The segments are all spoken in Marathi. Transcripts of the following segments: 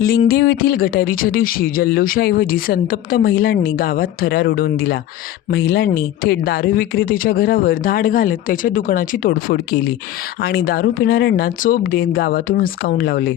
लिंगदेव येथील गटारीच्या दिवशी जल्लोषाऐवजी संतप्त महिलांनी गावात थरार उडवून दिला. महिलांनी थेट दारू विक्रेत्याच्या घरावर धाड घालत त्याच्या दुकानाची तोडफोड केली आणि दारू पिणाऱ्यांना चोप देत गावातून हुसकावून लावले.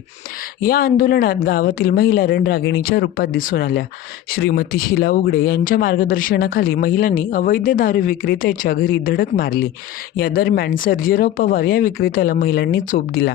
या आंदोलनात गावातील महिला रणरागिणीच्या रूपात दिसून आल्या. श्रीमती शिला उगडे यांच्या मार्गदर्शनाखाली महिलांनी अवैध दारू विक्रेत्याच्या घरी धडक मारली. या दरम्यान सर्जेराव पवार या विक्रेत्याला महिलांनी चोप दिला.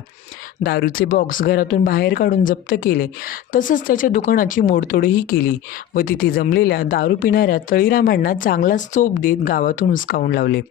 दारूचे बॉक्स घरातून बाहेर काढून जप्त केले. तसंच त्याच्या दुकानाची मोडतोडही केली व तिथे जमलेल्या दारू पिणाऱ्या तळीरामांना चांगलाच चोप देत गावातून हुसकावून लावले.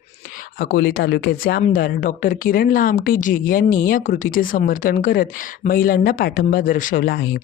अकोले तालुक्याचे आमदार डॉक्टर किरण लहामटेजी यांनी या कृतीचे समर्थन करत महिलांना पाठिंबा दर्शवला आहे.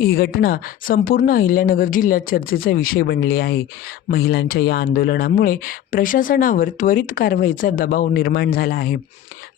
ही घटना संपूर्ण अहिल्यानगर जिल्ह्यात चर्चेचा विषय बनली आहे. महिलांच्या या आंदोलनामुळे प्रशासनावर त्वरित कारवाईचा दबाव निर्माण झाला आहे.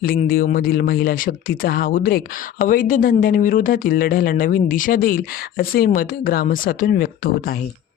लिंगदेवमधील महिला शक्तीचा हा उद्रेक अवैध धंद्यांविरोधातील लढ्याला नवीन दिशा देईल असे मत ग्रामस्थातून व्यक्त होत आहे.